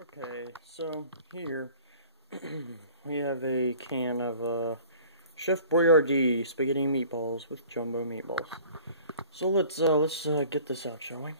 Okay, so here we have a can of uh, Chef Boyardee spaghetti meatballs with jumbo meatballs. So let's uh, let's uh, get this out, shall we?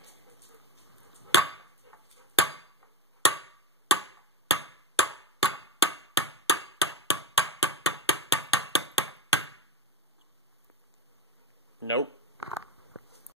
Nope.